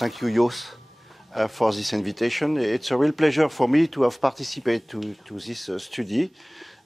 thank you, Jos, uh, for this invitation. It's a real pleasure for me to have participated to, to this uh, study.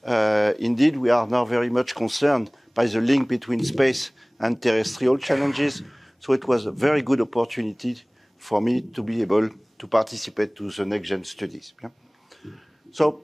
Uh, indeed, we are now very much concerned by the link between space and terrestrial challenges. So it was a very good opportunity for me to be able to participate to the next-gen studies. Yeah? So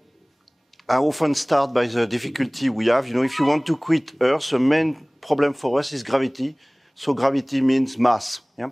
I often start by the difficulty we have. You know, if you want to quit Earth, the main problem for us is gravity. So gravity means mass. Yeah?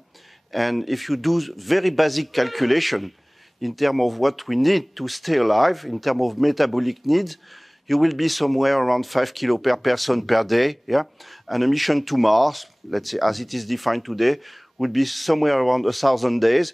And if you do very basic calculation in terms of what we need to stay alive, in terms of metabolic needs, you will be somewhere around five kilo per person per day. Yeah? And a mission to Mars, let's say as it is defined today, would be somewhere around a thousand days.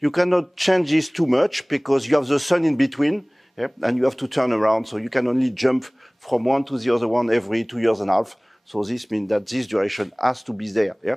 You cannot change this too much because you have the sun in between, yeah? and you have to turn around. So you can only jump from one to the other one every two years and a half. So this means that this duration has to be there. Yeah?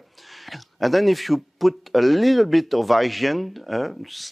And then if you put a little bit of hygiene, uh,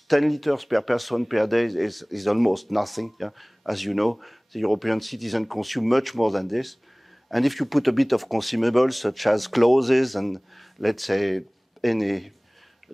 10 liters per person per day is, is almost nothing. Yeah? As you know, the European citizen consume much more than this. And if you put a bit of consumables, such as clothes and, let's say, any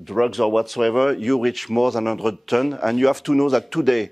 drugs or whatsoever, you reach more than 100 tons. And you have to know that today,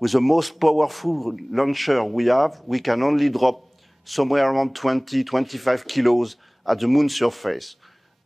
with the most powerful launcher we have, we can only drop somewhere around 20, 25 kilos at the moon surface.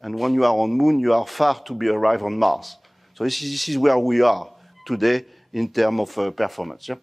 And when you are on moon, you are far to be arrived on Mars. So this is, this is where we are today in terms of uh, performance. Yeah?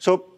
So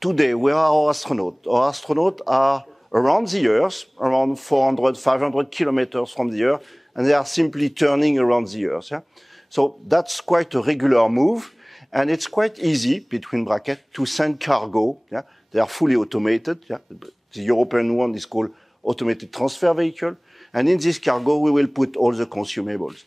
today, where are our astronauts? Our astronauts are around the Earth, around 400, 500 kilometers from the Earth, and they are simply turning around the Earth. Yeah? So that's quite a regular move, and it's quite easy, between brackets, to send cargo. Yeah? They are fully automated. Yeah? The European one is called automated transfer vehicle. And in this cargo, we will put all the consumables.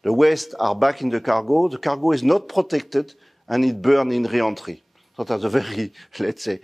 The waste are back in the cargo. The cargo is not protected, and it burns in re-entry. So that's a very, let's say,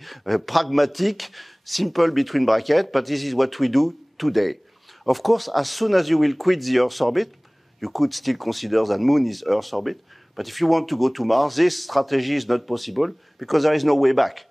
pragmatic, simple between brackets, but this is what we do today. Of course, as soon as you will quit the Earth's orbit, you could still consider that Moon is Earth's orbit, but if you want to go to Mars, this strategy is not possible because there is no way back.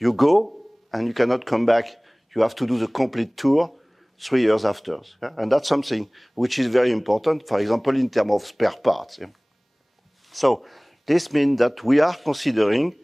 You go, and you cannot come back. You have to do the complete tour three years after. And that's something which is very important, for example, in terms of spare parts. Yeah? So this means that we are considering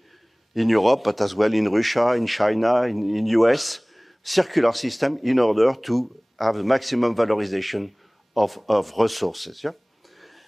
in Europe, but as well in Russia, in China, in, in US, circular system in order to have the maximum valorization of, of resources. Yeah?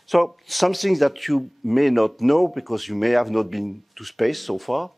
So something that you may not know because you may have not been to space so far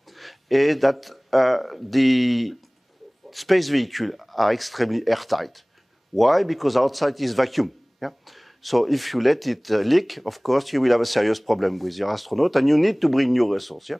is that uh, the space vehicles are extremely airtight. Why? Because outside is vacuum. Yeah? So if you let it uh, leak, of course, you will have a serious problem with your astronaut, and you need to bring new resources. Yeah?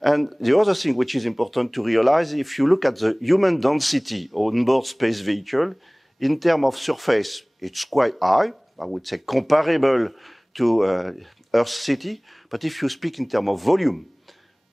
And the other thing which is important to realize, if you look at the human density on board space vehicle, in terms of surface, it's quite high. I would say comparable to uh, Earth city. But if you speak in terms of volume,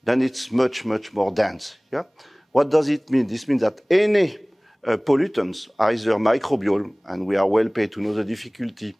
then it's much, much more dense. Yeah? What does it mean? This means that any uh, pollutants, either microbial, and we are well paid to know the difficulty,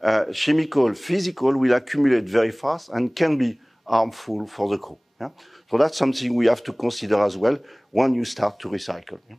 uh, chemical, physical, will accumulate very fast and can be harmful for the crew. Yeah? So that's something we have to consider as well when you start to recycle. Yeah?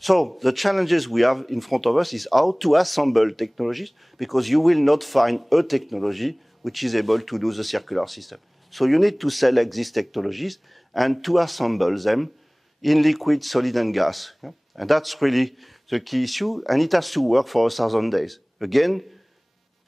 So the challenges we have in front of us is how to assemble technologies, because you will not find a technology which is able to do the circular system. So you need to select these technologies and to assemble them in liquid, solid, and gas. And that's really the key issue, and it has to work for a thousand days. Again,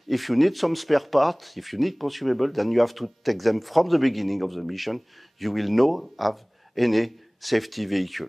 if you need some spare part, if you need consumable, then you have to take them from the beginning of the mission. You will not have any safety vehicle.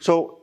So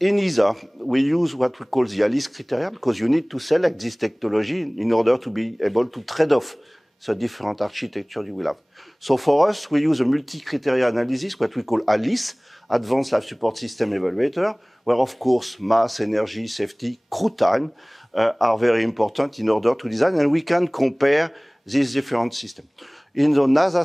in ESA, we use what we call the ALiSSE criteria because you need to select this technology in order to be able to trade off the different architecture you will have. So for us, we use a multi-criteria analysis, what we call ALiSSE, Advanced Life Support System Evaluator, where of course mass, energy, safety, crew time uh, are very important in order to design, and we can compare these different systems. In the NASA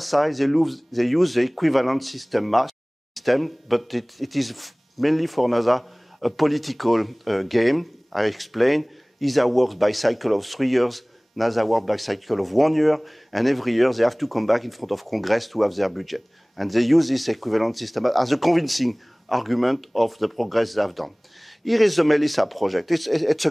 side, they, lose, they use the equivalent system mass system, but it, it is mainly for NASA a political uh, game. I explained. ESA works by cycle of three years, NASA works by cycle of one year, and every year they have to come back in front of Congress to have their budget. And they use this equivalent system as a convincing argument of the progress they have done. Here is the Melissa project. It's, it's a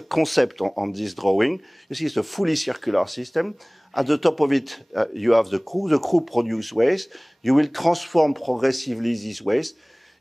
concept on, on, this drawing. You see, it's a fully circular system. At the top of it, uh, you have the crew. The crew produce waste. You will transform progressively this waste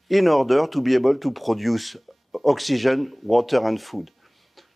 in order to be able to produce oxygen, water, and food.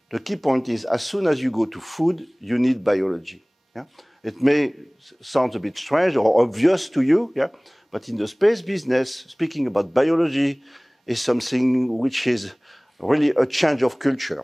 The key point is, as soon as you go to food, you need biology. Yeah? It may sound a bit strange or obvious to you, yeah? but in the space business, speaking about biology is something which is really a change of culture.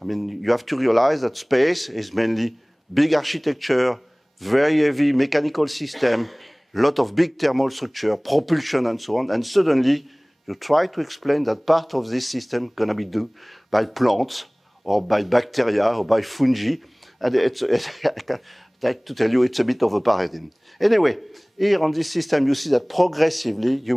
I mean, you have to realize that space is mainly big architecture, very heavy mechanical system, lot of big thermal structure, propulsion, and so on. And suddenly, you try to explain that part of this system is going to be done by plants or by bacteria or by fungi. And it's, I like to tell you, it's a bit of a paradigm. Anyway, here on this system, you see that progressively you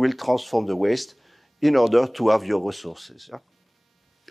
will transform the waste in order to have your resources. Yeah?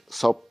So,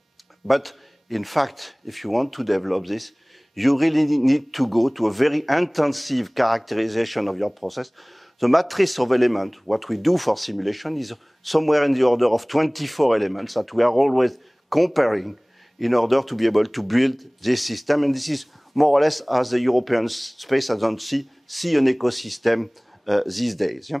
but in fact, if you want to develop this, you really need to go to a very intensive characterization of your process. The matrix of elements, what we do for simulation, is somewhere in the order of 24 elements that we are always comparing in order to be able to build this system. And this is more or less as the European Space Agency see an ecosystem uh, these days. Yeah?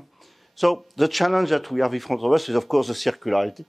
So the challenge that we have in front of us is, of course, the circularity.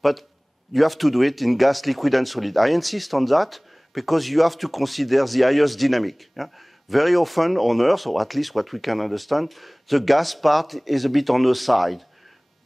But you have to do it in gas, liquid, and solid. I insist on that because you have to consider the highest dynamic. Yeah? Very often on Earth, or at least what we can understand, the gas part is a bit on the side.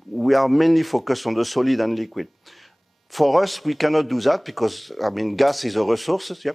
We are mainly focused on the solid and liquid. For us, we cannot do that because, I mean, gas is a resource, yeah?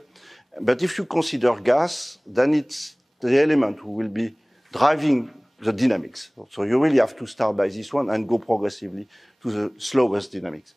But if you consider gas, then it's the element who will be driving the dynamics. So you really have to start by this one and go progressively to the slowest dynamics.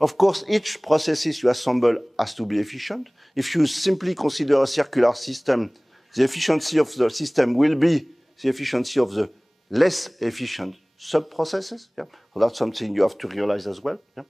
Of course, each processes you assemble has to be efficient. If you simply consider a circular system, the efficiency of the system will be the efficiency of the less efficient sub-processes. Yeah? So that's something you have to realize as well. Yeah?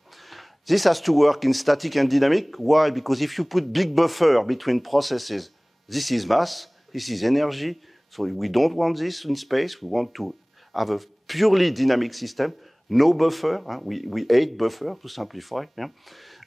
This has to work in static and dynamic. Why? Because if you put big buffer between processes, this is mass, this is energy. So we don't want this in space. We want to have a purely dynamic system, no buffer. Huh? We, we hate buffer to simplify. Yeah?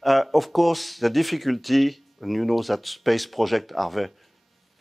Uh, of course, the difficulty, and you know that space projects are very,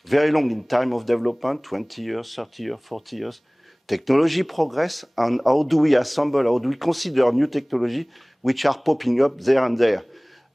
very long in time of development, 20 years, 30 years, 40 years. Technology progress, and how do we assemble, how do we consider new technology which are popping up there and there.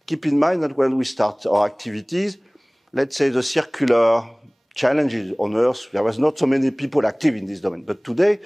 Keep in mind that when we start our activities, let's say the circular challenges on Earth, there was not so many people active in this domain. But today,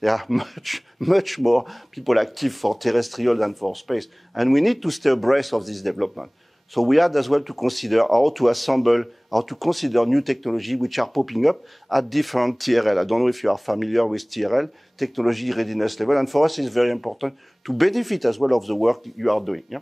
there are much, much more people active for terrestrial than for space. And we need to stay abreast of this development. So we had as well to consider how to assemble, how to consider new technology which are popping up at different TRL. I don't know if you are familiar with TRL, technology readiness level. And for us, it's very important to benefit as well of the work you are doing. Yeah?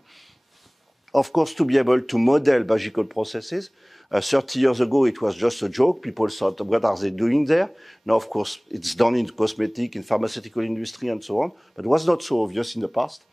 Of course, to be able to model biological processes. Uh, 30 years ago, it was just a joke. People thought, what are they doing there? Now, of course, it's done in cosmetic, in pharmaceutical industry, and so on. But it was not so obvious in the past.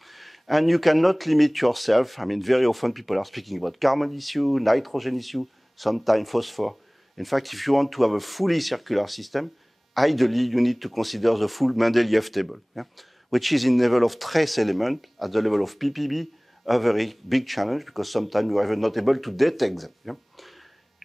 And you cannot limit yourself. I mean, very often people are speaking about carbon issue, nitrogen issue, sometimes phosphor. In fact, if you want to have a fully circular system, ideally you need to consider the full Mendeleev table, yeah? which is in level of trace element at the level of ppb, a very big challenge because sometimes you are not able to detect them. Yeah?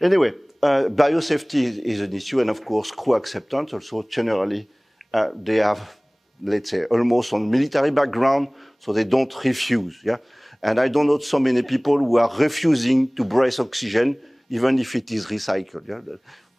Anyway, uh, biosafety is, is, an issue, and of course, crew acceptance also generally uh, they have, let's say, almost on military background, so they don't refuse. Yeah, and I don't know so many people who are refusing to breathe oxygen, even if it is recycled. Yeah,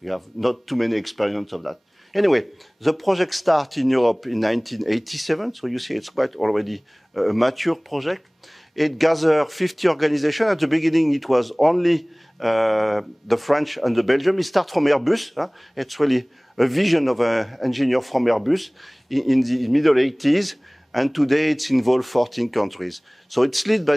we have not too many experience of that. Anyway, the project started in Europe in 1987, so you see it's quite already a mature project. It gathered 50 organizations. At the beginning, it was only uh, the French and the Belgium. It starts from Airbus. Huh? It's really a vision of an engineer from Airbus in, in the middle 80s, and today it's involved 14 countries. So it's led by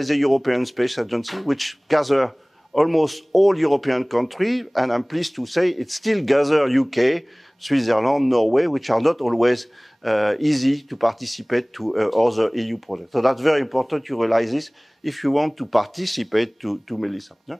the European Space Agency, which gathers almost all European countries, and I'm pleased to say it still gathers UK, Switzerland, Norway, which are not always uh, easy to participate to uh, other EU projects. So that's very important to realize this if you want to participate to, to Melissa. Yeah?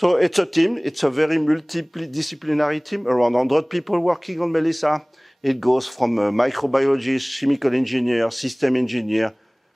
So it's a team. It's a very multidisciplinary team, around 100 people working on Melissa. It goes from a microbiologist, chemical engineer, system engineer,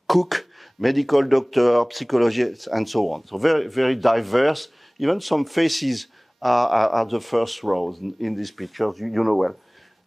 cook, medical doctor, psychologists, and so on. So very, very diverse. Even some faces are, are, are the first rows in, in these pictures, you, you, know well.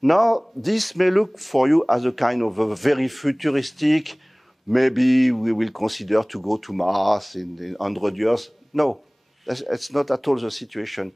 Now, this may look for you as a kind of a very futuristic, maybe we will consider to go to Mars in, in 100 years. No, it's not at all the situation.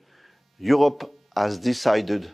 Europe has decided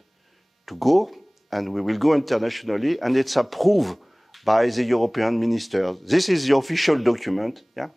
to go, and we will go internationally, and it's approved by the European ministers. This is the official document, yeah,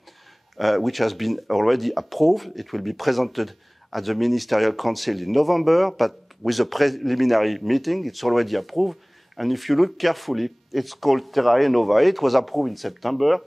uh, which has been already approved. It will be presented at the Ministerial Council in November, but with a preliminary meeting, it's already approved. And if you look carefully, it's called Terrae Nova. It was approved in September.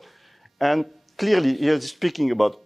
And clearly, here is speaking about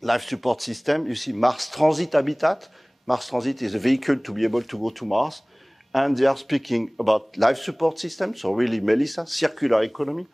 life support system. You see Mars Transit Habitat. Mars Transit is a vehicle to be able to go to Mars. And they are speaking about life support system, so really Melissa, circular economy.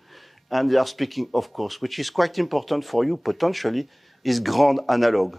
And they are speaking, of course, which is quite important for you potentially, is ground analog.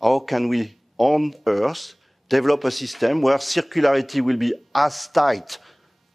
How can we, on Earth, develop a system where circularity will be as tight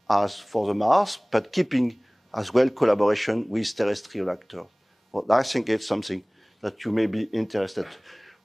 as for the Mars, but keeping as well collaboration with terrestrial actors. Well, I think it's something that you may be interested.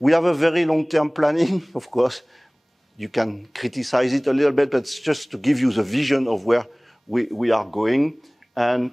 We have a very long-term planning, of course. You can criticize it a little bit, but it's just to give you the vision of where we, we are going. And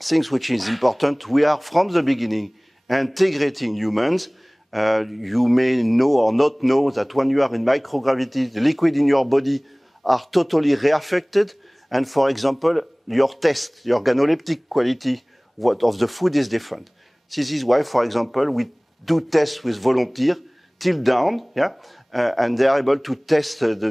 things which is important, we are from the beginning integrating humans. Uh, you may know or not know that when you are in microgravity, the liquid in your body are totally reaffected. And for example, your test, your organoleptic quality what, of the food is different. This is why, for example, we do tests with volunteers till down, yeah, uh, and they are able to test uh, the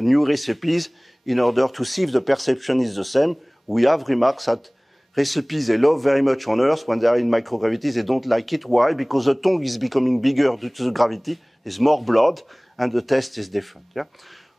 new recipes in order to see if the perception is the same. We have remarks that recipes they love very much on Earth when they are in microgravity, they don't like it. Why? Because the tongue is becoming bigger due to the gravity, there's more blood, and the test is different. Yeah?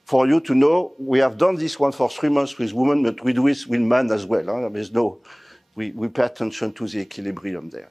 For you to know, we have done this one for three months with women, but we do it with men as well. Huh? There's no, we, we pay attention to the equilibrium there.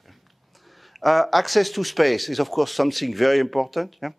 Uh, access to space is, of course, something very important. Yeah?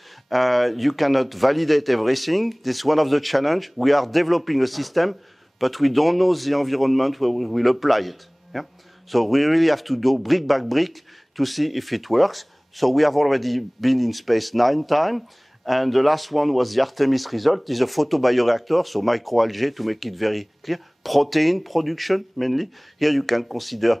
Uh, you cannot validate everything. This is one of the challenge. We are developing a system, but we don't know the environment where we will apply it. Yeah? So we really have to do brick by brick to see if it works. So we have already been in space nine times. And the last one was the Artemis result. It's a photobioreactor, so microalgae to make it very clear. Protein production, mainly. Here you can consider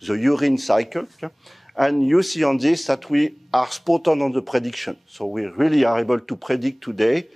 the urine cycle. Yeah? And you see on this that we are spot on on the prediction. So we really are able to predict today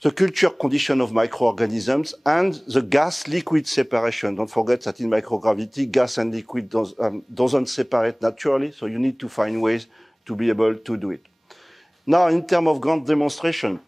the culture condition of microorganisms and the gas-liquid separation. Don't forget that in microgravity, gas and liquid does, um, doesn't separate naturally, so you need to find ways to be able to do it. Now, in terms of ground demonstration,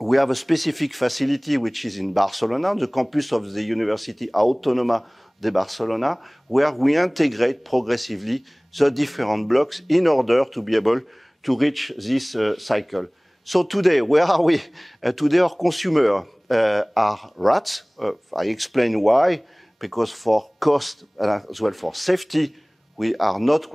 we have a specific facility which is in Barcelona, the campus of the University Autónoma de Barcelona, where we integrate progressively the different blocks in order to be able to reach this uh, cycle. So today, where are we? Uh, today, our consumers uh, are rats. Uh, I explain why. Because for cost and as well for safety, we are not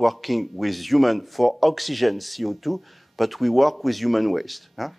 working with human for oxygen CO2, but we work with human waste. Huh?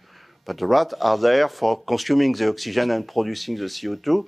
But the rats are there for consuming the oxygen and producing the CO2.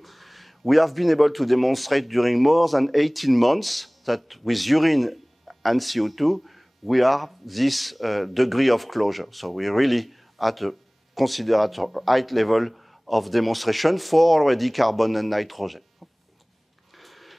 We have been able to demonstrate during more than 18 months that with urine and CO2, we are this uh, degree of closure. So we really at a consider at a high level of demonstration for already carbon and nitrogen.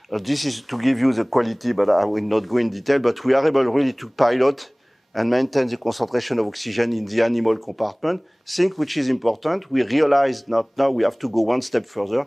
Uh, this is to give you the quality, but I will not go in detail, but we are able really to pilot and maintain the concentration of oxygen in the animal compartment. Thing which is important, we realize that now we have to go one step further,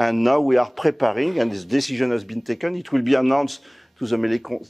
and now we are preparing, and this decision has been taken. It will be announced to the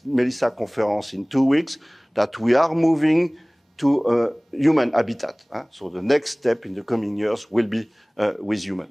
Melissa conference in two weeks that we are moving to human habitat. So the next step in the coming years will be uh, with human.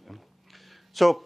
So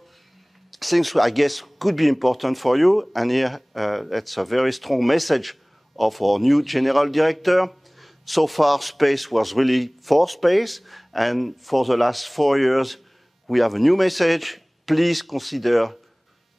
things I guess could be important for you, and here uh, it's a very strong message of our new general director. So far, space was really for space, and for the last four years, we have a new message. Please consider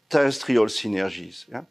terrestrial synergies. Yeah?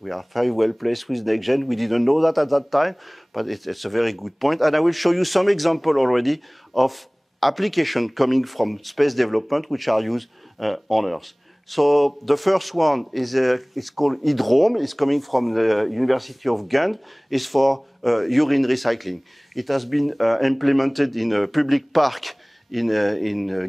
We are very well placed with NextGen. We didn't know that at that time, but it's, a very good point. And I will show you some example already of application coming from space development which are used uh, on Earth. So the first one is uh, it's called Hydrome. It's coming from the University of Ghent. It's for uh, urine recycling. It has been uh, implemented in a public park in, uh, in uh,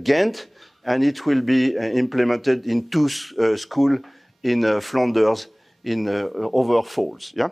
Ghent, and it will be uh, implemented in two schools in Flanders in over falls. Yeah.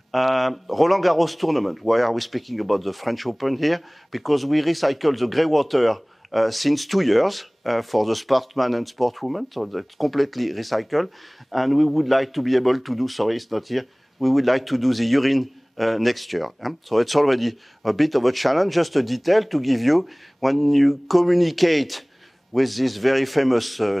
Um, Roland Garros tournament. Why are we speaking about the French Open here? Because we recycle the grey water uh, since two years uh, for the sportsman and sportswoman, so that's completely recycled. And we would like to be able to do, sorry, it's not here, we would like to do the urine uh, next year. Yeah? So it's already a bit of a challenge, just a detail to give you. When you communicate with this very famous uh,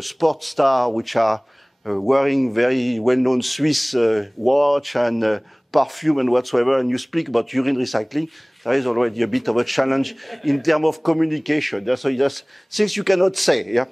sports star, which are uh, wearing very well-known Swiss uh, watch and uh, perfume and whatsoever, and you speak about urine recycling, there is already a bit of a challenge in terms of communication. That's, that's things you cannot say. Yeah.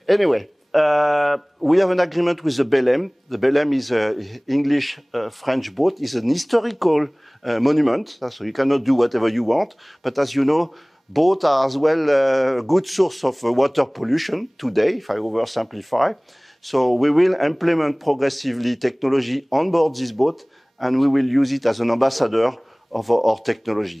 Anyway, uh, we have an agreement with the Belém. The Belém is an English-French uh, boat. It's an historical monument, so you cannot do whatever you want. But as you know, boats are as well a good source of uh, water pollution today, if I oversimplify. So we will implement progressively technology on board this boat, and we will use it as an ambassador of our, technology.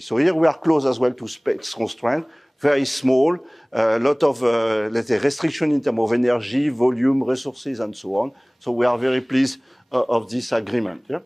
So here we are close as well to space constraint very small, a lot of, uh, let's say, restriction in terms of energy, volume, resources, and so on. So we are very pleased uh, of this agreement. Yeah?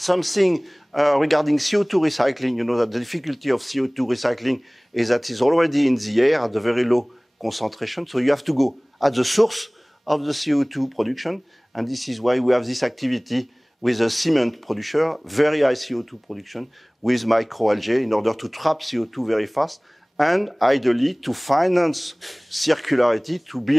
Something uh, regarding CO2 recycling, you know that the difficulty of CO2 recycling is that it's already in the air at a very low concentration. So you have to go at the source of the CO2 production. And this is why we have this activity with a cement producer, very high CO2 production with microalgae in order to trap CO2 very fast and ideally to finance circularity, to be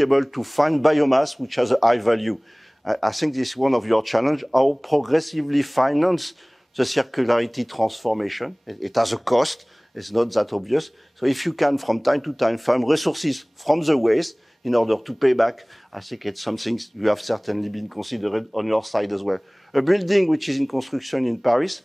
able to find biomass which has a high value. I, think this is one of your challenges, how progressively finance the circularity transformation. It, it, has a cost, it's not that obvious. So if you can from time to time find resources from the waste in order to pay back, I think it's something you have certainly been considered on your side as well. A building which is in construction in Paris,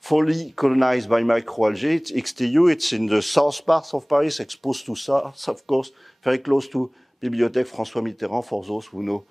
fully colonized by microalgae. It's XTU. It's in the south part of Paris, exposed to south, of course, very close to Bibliothèque François Mitterrand, for those who know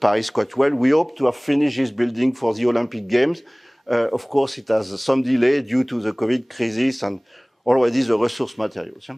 Paris quite well. We hope to have finished this building for the Olympic Games. Uh, of course, it has some delay due to the COVID crisis and already the resource materials. Yeah?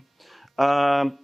Um,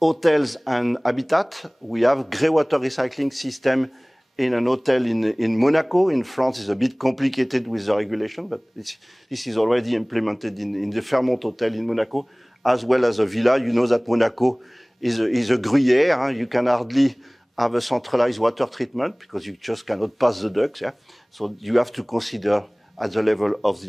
hotels and habitat, we have grey water recycling system in an hotel in, in Monaco. In France, it's a bit complicated with the regulation, but this is already implemented in, in, the Fairmont Hotel in Monaco, as well as a villa. You know that Monaco is a, is a gruyere. Hein? You can hardly have a centralized water treatment because you just cannot pass the ducts. Yeah? So you have to consider at the level of the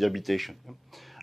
habitation.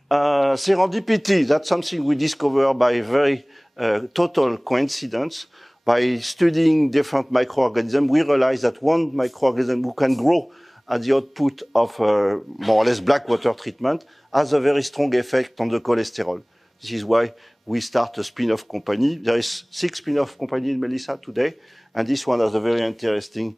Uh, serendipity, that's something we discover by very uh, total coincidence by studying different microorganisms, we realized that one microorganism who can grow at the output of uh, more or less black water treatment has a very strong effect on the cholesterol. This is why we start a spin-off company. There is six spin-off companies in Melissa today, and this one has a very interesting,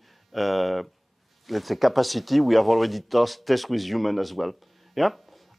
uh, let's say, capacity. We have already tested with human as well. Yeah.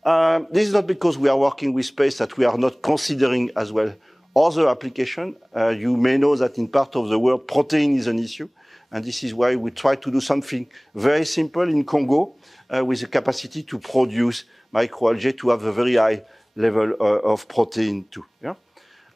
Um, this is not because we are working with space that we are not considering as well other application, uh, you may know that in part of the world, protein is an issue. And this is why we try to do something very simple in Congo uh, with the capacity to produce microalgae to have a very high level uh, of protein too. Yeah?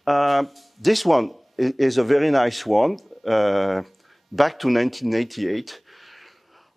Uh, this one is a very nice one, uh, back to 1988.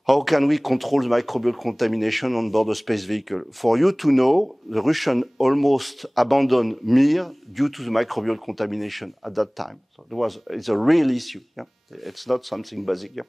How can we control the microbial contamination on board a space vehicle? For you to know, the Russian almost abandoned Mir due to the microbial contamination at that time. So it was, it's a real issue. Yeah? It's not something basic. Yeah?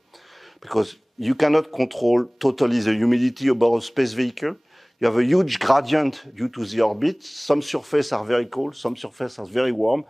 Because you cannot control totally the humidity aboard a space vehicle. You have a huge gradient due to the orbit. Some surfaces are very cold, some surfaces are very warm.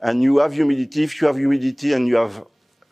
And you have humidity. If you have humidity and you have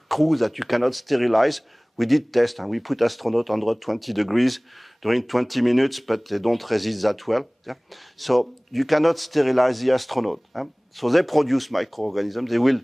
crew that you cannot sterilize, we did test and we put astronaut 120 degrees during 20 minutes, but they don't resist that well. Yeah? So you cannot sterilize the astronaut. Yeah? So they produce microorganisms. They will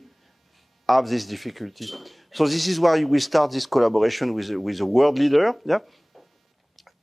have this difficulty. So this is why we start this collaboration with, with a world leader. Yeah?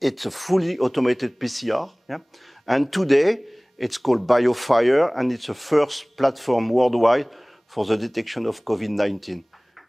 It's a fully automated PCR. Yeah? And today, it's called BioFire, and it's the first platform worldwide for the detection of COVID-19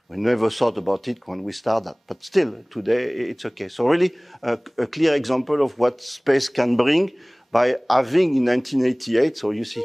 We never thought about it when we started, but still, today it's okay. So really, a, a clear example of what space can bring by having in 1988, so you see,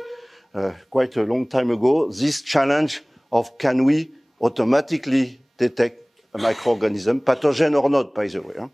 uh, quite a long time ago, this challenge of can we automatically detect a microorganism, pathogen or not, by the way. Huh?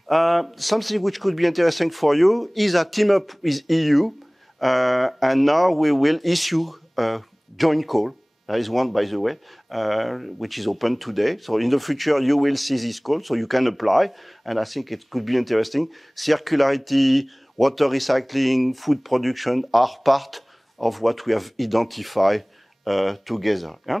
Uh, something which could be interesting for you is a team up with EU, uh, and now we will issue a joint call. There is one, by the way, uh, which is open today. So in the future, you will see this call, so you can apply, and I think it could be interesting. Circularity, water recycling, food production are part of what we have identified uh, together. Yeah?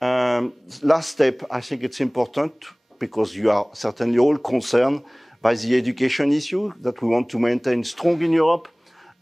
Um, last step, I think it's important because you are certainly all concerned by the education issue that we want to maintain strong in Europe.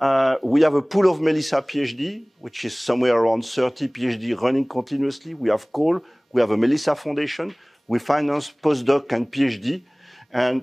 Uh, we have a pool of Melissa PhD, which is somewhere around 30 PhD running continuously. We have COAL, we have a Melissa Foundation, we finance postdoc and PhD, and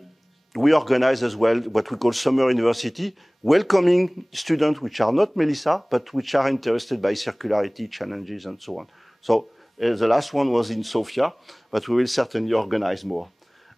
we organize as well what we call summer university, welcoming students which are not Melissa, but which are interested by circularity challenges and so on. So the last one was in Sofia, but we will certainly organize more.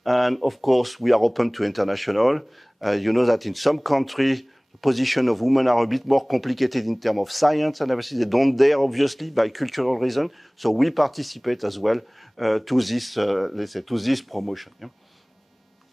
And of course, we are open to international. Uh, you know that in some countries, the position of women are a bit more complicated in terms of science and everything. They don't dare, obviously, by cultural reason. So we participate as well uh, to this, uh, let's say, to this promotion. Yeah?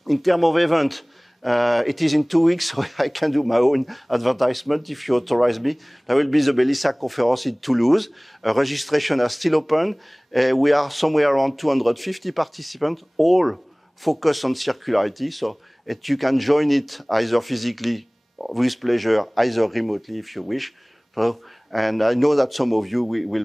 In terms of event, uh, it is in two weeks, so I can do my own advertisement if you authorize me. There will be the Melissa conference in Toulouse. Uh, registration is still open. Uh, we are somewhere around 250 participants, all focused on circularity. So that you can join it either physically with pleasure, either remotely if you wish. So, and I know that some of you will, will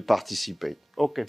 participate. Okay.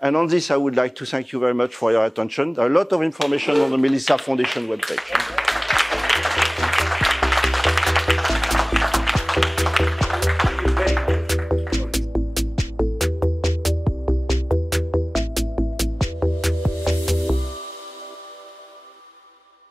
And on this, I would like to thank you very much for your attention. There are a lot of information on the Melissa Foundation webpage.